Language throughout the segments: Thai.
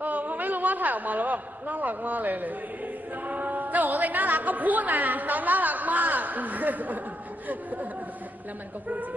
เออเพราะไม่รู้ว่าถ่ายออกมาแล้วแบบน่ารักมากเลยเลยจะบอกว่าตัวเองน่ารักก็พูดมา น้องน่ารักมาก แล้วมันก็พูดจริง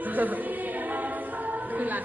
คืออะไร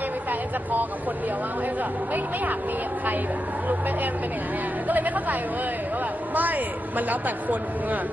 เอ็มมีแฟนเอ็มจะพอกับคนเดียวมากเอ็มจะแบบไม่ไม่อยากมีใครแบบรู้เป็นเอ็มเป็นอย่างนี้นก็เลยไม่เข้าใจเว้ยว่าแบบไม่ มันแล้วแต่คนอะ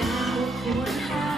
ยาวควรหา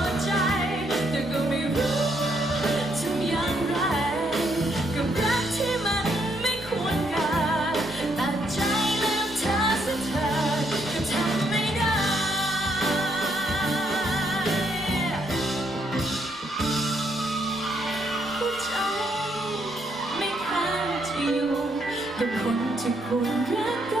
เป็นคนที่ควรรักกัน